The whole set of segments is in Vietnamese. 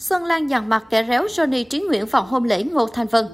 Xuân Lan dằn mặt kẻ réo Johnny Trí Nguyễn vào hôn lễ Ngô Thanh Vân.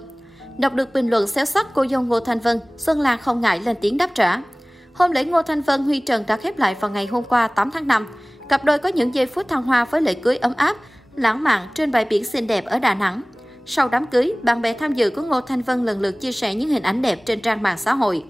Đọc được bình luận xéo sắc cô dâu Ngô Thanh Vân, Xuân Lan không ngại lên tiếng đáp trả. Hôn lễ Ngô Thanh Vân Huy Trần đã khép lại vào ngày hôm qua 8 tháng 5. Cặp đôi có những giây phút thăng hoa với lễ cưới ấm áp, lãng mạn trên bãi biển xinh đẹp ở Đà Nẵng. Sau đám cưới, bạn bè tham dự của Ngô Thanh Vân lần lượt chia sẻ những hình ảnh đẹp trên trang mạng xã hội.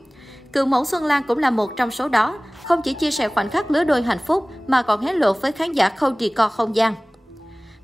Cựu mẫu Xuân Lan cũng là một trong số đó, không chỉ chia sẻ khoảnh khắc lứa đôi hạnh phúc mà còn hé lộ với khán giả khâu trì co không gian.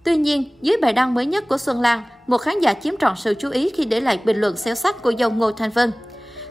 Tuy nhiên, dưới bài đăng mới nhất của Xuân Lan, một khán giả chiếm trọn sự chú ý khi để lại bình luận xéo sắc của dâu Ngô Thanh Vân.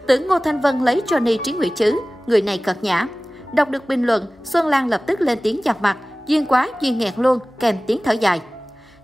Tưởng Ngô Thanh Vân lấy Johnny Trí Nguyễn chứ, người này cợt nhã. Đọc được bình luận, Xuân Lan lập tức lên tiếng giặt mặt, duyên quá, duyên nghẹt luôn, kèm tiếng thở dài.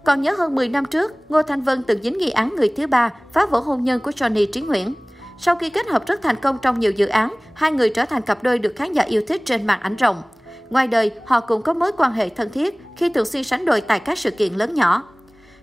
Còn nhớ hơn 10 năm trước, Ngô Thanh Vân từng dính nghi án người thứ ba phá vỡ hôn nhân của Johnny Trí Nguyễn. Sau khi kết hợp rất thành công trong nhiều dự án, hai người trở thành cặp đôi được khán giả yêu thích trên màn ảnh rộng. Ngoài đời, họ cũng có mối quan hệ thân thiết khi thường xuyên sánh đôi tại các sự kiện lớn nhỏ.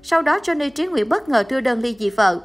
Sau đó, Johnny Trí Nguyễn bất ngờ đưa đơn ly dị vợ.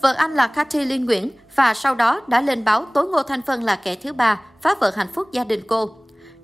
Vợ anh là Cathy Linh Nguyễn và sau đó đã lên báo tối Ngô Thanh Vân là kẻ thứ ba, phá vỡ hạnh phúc gia đình cô.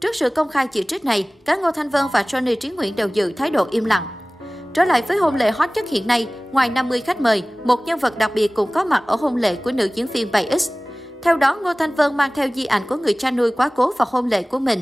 Trước sự công khai chỉ trích này, cả Ngô Thanh Vân và Johnny Trí Nguyễn đều giữ thái độ im lặng. Trở lại với hôn lễ hot nhất hiện nay, ngoài 50 khách mời, một nhân vật đặc biệt cũng có mặt ở hôn lễ của nữ diễn viên 7X. Theo đó, Ngô Thanh Vân mang theo di ảnh của người cha nuôi quá cố vào hôn lễ của mình.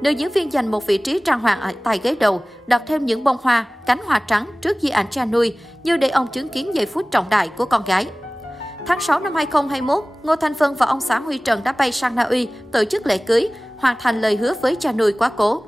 Nữ diễn viên giành một vị trí trang hoàng ở tại ghế đầu, đặt thêm những bông hoa, cánh hoa trắng trước di ảnh cha nuôi, như để ông chứng kiến giây phút trọng đại của con gái. Tháng 6 năm 2021, Ngô Thanh Vân và ông xã Huy Trần đã bay sang Na Uy tổ chức lễ cưới, hoàn thành lời hứa với cha nuôi quá cố.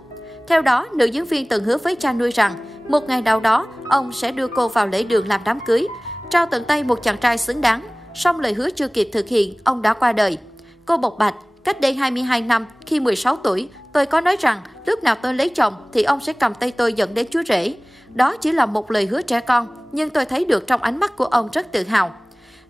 Theo đó, nữ diễn viên từng hứa với cha nuôi rằng một ngày nào đó, ông sẽ đưa cô vào lễ đường làm đám cưới, trao tận tay một chàng trai xứng đáng. Song lời hứa chưa kịp thực hiện, ông đã qua đời. Cô bộc bạch, cách đây 22 năm, khi 16 tuổi, tôi có nói rằng lúc nào tôi lấy chồng thì ông sẽ cầm tay tôi dẫn đến chúa rể. Đó chỉ là một lời hứa trẻ con, nhưng tôi thấy được trong ánh mắt của ông rất tự hào.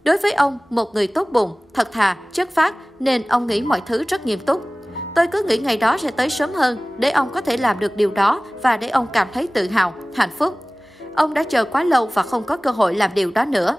Đối với ông, một người tốt bụng, thật thà, chất phát nên ông nghĩ mọi thứ rất nghiêm túc. Tôi cứ nghĩ ngày đó sẽ tới sớm hơn để ông có thể làm được điều đó và để ông cảm thấy tự hào, hạnh phúc. Ông đã chờ quá lâu và không có cơ hội làm điều đó nữa.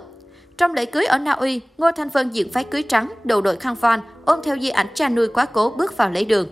Trong lễ cưới ở Na Uy, Ngô Thanh Vân diện váy cưới trắng, đầu đội khăn van, ôm theo di ảnh cha nuôi quá cố bước vào lễ đường.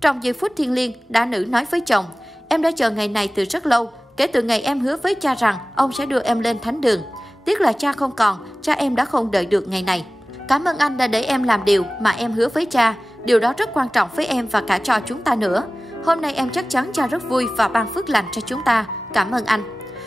Trong giây phút thiêng liêng, đã nữ nói với chồng, em đã chờ ngày này từ rất lâu, kể từ ngày em hứa với cha rằng ông sẽ đưa em lên thánh đường. Tiếc là cha không còn, cha em đã không đợi được ngày này. Cảm ơn anh đã để em làm điều mà em hứa với cha, Điều đó rất quan trọng với em và cả cho chúng ta nữa. Hôm nay em chắc chắn cha rất vui và ban phước lành cho chúng ta. Cảm ơn anh.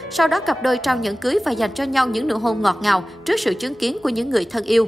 Sau đó cặp đôi trao nhẫn cưới và dành cho nhau những nụ hôn ngọt ngào trước sự chứng kiến của những người thân yêu.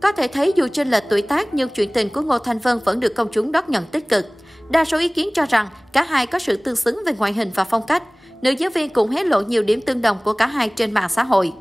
Có thể thấy dù chênh lệch tuổi tác nhưng chuyện tình của Ngô Thanh Vân vẫn được công chúng đón nhận tích cực. Đa số ý kiến cho rằng cả hai có sự tương xứng về ngoại hình và phong cách. Nữ giáo viên cũng hé lộ nhiều điểm tương đồng của cả hai trên mạng xã hội.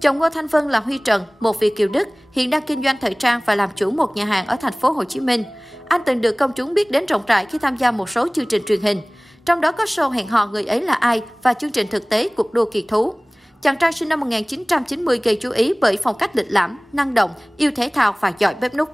Chồng Ngô Thanh Vân là Huy Trần, một Việt kiều Đức, hiện đang kinh doanh thời trang và làm chủ một nhà hàng ở thành phố Hồ Chí Minh. Anh từng được công chúng biết đến rộng rãi khi tham gia một số chương trình truyền hình. Trong đó có show hẹn hò người ấy là ai và chương trình thực tế cuộc đua kỳ thú. Chàng trai sinh năm 1990 gây chú ý bởi phong cách lịch lãm, năng động, yêu thể thao và giỏi bếp nút.